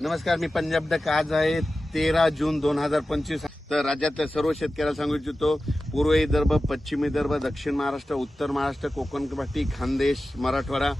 नमस्कार मी पंजाब डक. आज आहे तेरा जून दोन हजार पंचवीस. तर राज्यातल्या सर्व शेतकऱ्याला सांगू इच्छितो पूर्व विदर्भ पश्चिम विदर्भ दक्षिण महाराष्ट्र उत्तर महाराष्ट्र कोकण पट्टी खानदेश मराठवाडा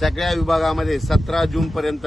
सगळ्या विभागामध्ये सतरा जून पर्यंत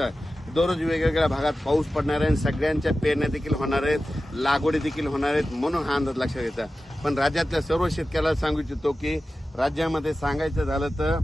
दररोज वेगवेगळ्या भागात पाऊस पडणार आहे आणि सगळ्यांच्या पेरण्या देखील होणार आहेत लागवडी देखील होणार आहेत म्हणून हा अंदाज लक्षात येतं. पण राज्यातल्या सर्व शेतकऱ्याला सांगू इच्छितो की राज्यामध्ये सांगायचं झालं तर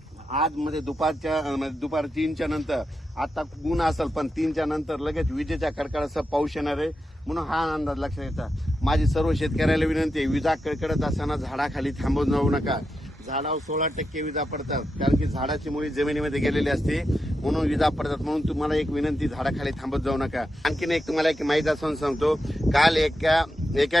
आज म्हणजे दुपारच्या म्हणजे दुपार तीनच्या नंतर आता ऊन असेल पण तीनच्या नंतर लगेच विजेच्या कडकडाचा पाऊस येणार आहे. म्हणून हा अंदाज लक्षात येतात माझी सर्व शेतकऱ्याला विनंती आहे विजा कडकडत असताना झाडाखाली थांबून जाऊ नका. झाडावर सोळा टक्के विजा पडतात कारण की झाडाची मुळी जमिनीमध्ये गेलेली असते. म्हणून विजा पडतात म्हणून तुम्हाला एक विनंती झाडाखाली थांबत जाऊ नका. आणखीन एक तुम्हाला एक माहिती असून सांगतो काल एका एका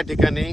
ठिकाणी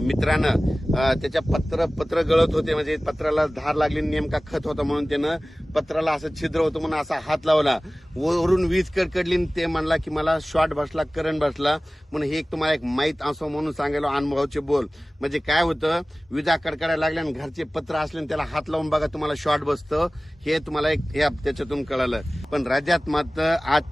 मित्रानं त्याच्या पत्र पत्र गळत होते. म्हणजे पत्राला धार लागली नेमका खत होता म्हणून त्यानं पत्राला असं छिद्र होतं म्हणून असा हात लावला. वरून वीज कडकडली आणि ते म्हणला की मला शॉर्ट बसला करंट बसला. म्हणून हे एक तुम्हाला एक माहीत असो म्हणून सांगायला अनुभवाचे बोल. म्हणजे काय होतं विजा कडकडायला लागल्या आणि घरचे पत्र असले आणि त्याला हात लावून बघा तुम्हाला शॉर्ट बसतं. हे तुम्हाला एक हे त्याच्यातून कळालं. पण राज्यात मात्र आज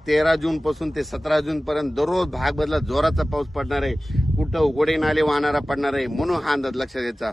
तेरा जून पासून ते सतरा जून पर्यंत दररोज भाग बदला जोराचा पाऊस पडणार आहे. कुठं उघडे नाले वाहणारा पडणार आहे म्हणून हा अंदाज लक्षात घ्यायचा.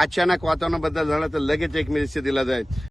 अचानक वातावरण बदल झाला तर लगेच एक मेसेज दिला जाईल.